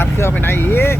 ตาร์ทเครื่องไปไหนอีก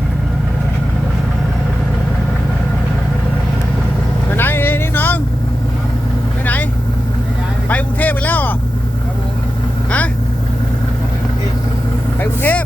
ไปไหนนี่น้อง ไปไหน ไปกรุงเทพไปแล้วเหรอะฮะไปกรุงเทพ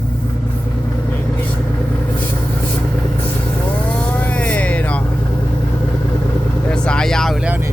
โอ้ยเนาะแต่สายยาวอยู่แล้วนี่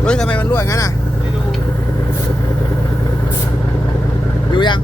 เฮ้ยทำไมมันรั่วยงั้นอะ อยู่ยัง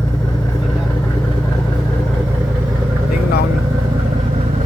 นิ่งนอง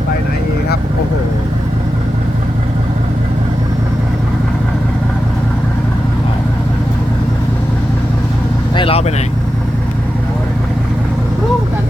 ไปไหนอีกครับ โอ้โห ให้ เราไปไหนรู้กัน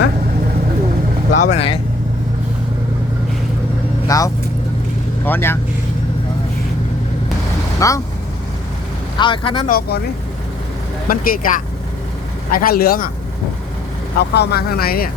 ฮะเราไปไหนเราร้อนยังน้อง เอาไอ้คันนั้นออกก่อนนี่มันเกะกะ ไอ้คันเหลืองอะ เอาเข้ามาข้างในเนี่ย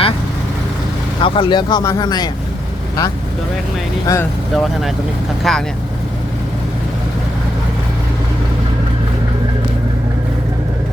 ฮะ เอาคันเหลืองเข้ามาข้างในอะฮะเดินไปข้างในนี่เออเดี๋ยวไว้ข้างในตรงนี้ข้างๆเนี่ย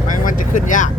มันมันจะขึ้นยาก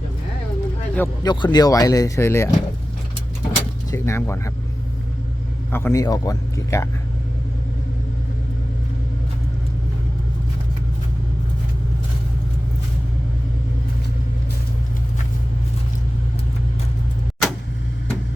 อย่างนี้มันให้ ยกยกคนเดียวไหวเลยเฉยเลยอะ เช็คน้ำก่อนครับ เอาคนนี้ออกก่อนกิกะ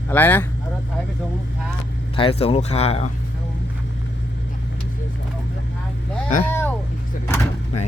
อะไรนะเอารถไถไปส่งลูกค้าไทยส่งลูกค้าเอาเอาเสียสองเดินทางอยู่แล้ฮะวไหน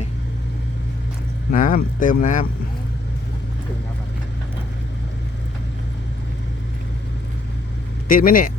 น้ำเติมน้ำ ติดไหมเนี่ย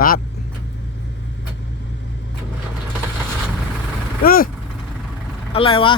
ตัดเอออะไรวะ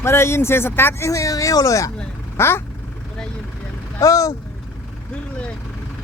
ไม่ได้ยินเสียงสตาร์ทเอ้วเอ้วเอ้วเลยอะฮะไม่ได้ยินเสียงเออขึ้นเลย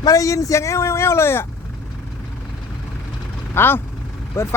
ไม่ได้ยินเสียงเอ้วเอ้วเอ้วเลยอะเอาเปิดไฟ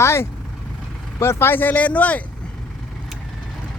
เปิดไฟไซเรนด้วย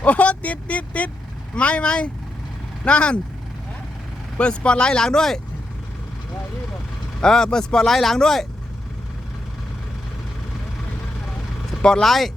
โอ้โหติดติดติดไม่ไม่นั่น เปิดสปอตไลท์หลังด้วย เออ เปิดสปอตไลท์หลังด้วย สปอตไลท์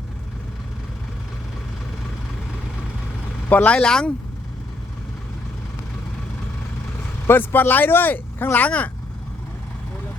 สปอตไลท์หลัง เปิดสปอตไลท์ด้วย ข้างหลังอะโอ้ละ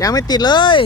ยังไม่ติดเลย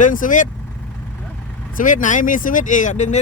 ดึงสวิตช์สวิตช์ไหนมีสวิตช์อีกอะ ดึงดิ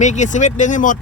มีกี่สวิตช์ดึงให้หมด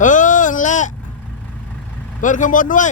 เออ นั่นแหละ เปิดข้างบนด้วย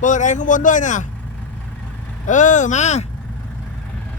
เปิดไอ้ข้างบนด้วยนะเออ มา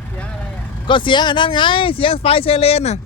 เสียงอะไรอะก็เสียงอันนั้นไง เสียงไฟไซเรนน่ะ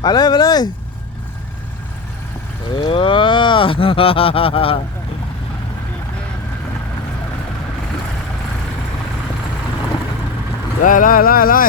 ไปเลย ไปเลย เออ เลยเลยเลยเลย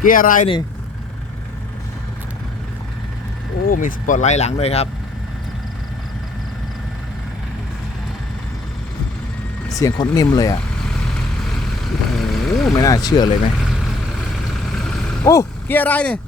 เกียร์อะไรนี่ โอ้ มีสปอตไลท์หลังด้วยครับ เสียงคนนิ่มเลยอะ โอ้ไม่น่าเชื่อเลยไหมโอ้เกียร์อะไรเนี่ย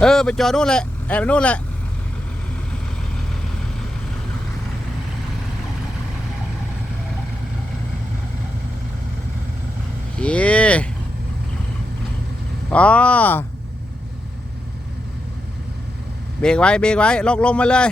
เออ ไปจอดนู่นแหละ แอบนู่นแหละ เย้อ๋อเบรกไว้เบรกไว้ลอกลมมาเลย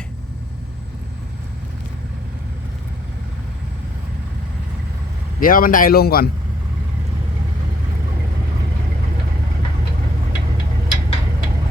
เดี๋ยวเอาบันไดลงก่อน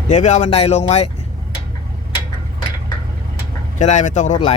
เดี๋ยวไปเอาบันไดลงไว้ จะได้ไม่ต้องรถไหล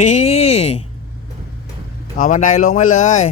นี่ เอาบันไดลงไว้เลย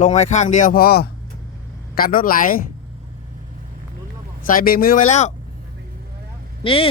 ลงไว้ข้างเดียวพอ กันรถไหล ใส่เบรกมือไว้แล้ว นี่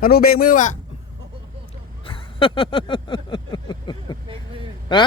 มาดูเบรกมือวะฮะ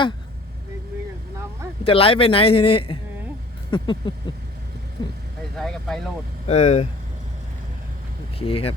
จะไหลไปไหนทีนี้ไปใส่กับไปโลด เออ โอเคครับ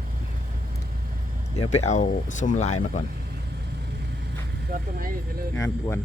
เดี๋ยวไปเอาส้มลายมาก่อน จอดตรงไหนนี่เสร็จเลยงานด่วน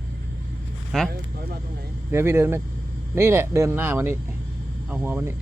ฮะถอยมาตรงไหน เดี๋ยวพี่เดินมานี่แหละเดินหน้ามานี่เอาหัวมานี่